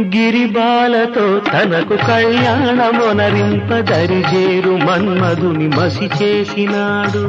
గిరిబాలతో తనకు కళ్యాణమొనరింప దరిజేరు మన్మధుని మసి చేసినాడు.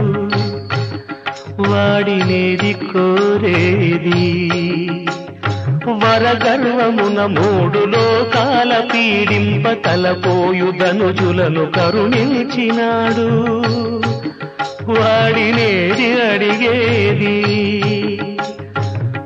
వాడినేది కోరేది. వరగర్వమున మూడు లోకాల పీడింప తలపోయు ధనుజులను కరుణించినాడు. వాడినేది అడిగేది.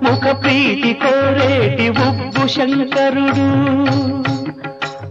ముఖ ప్రీతి కోరేటి ఉప్పు శంకరుడు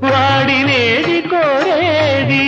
వాడినేది కోరేది.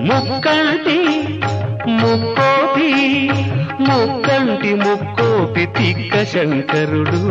ముక్కంటి ముక్కోపి ముక్కంటి ముక్కోపి తిక్క శంకరుడు.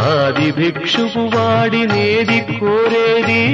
ఆది భిక్షువు వాడినేది కోరేది.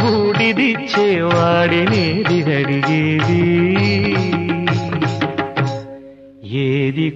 బూడిదిచ్చే వాడినేది అడిగేది. ఏది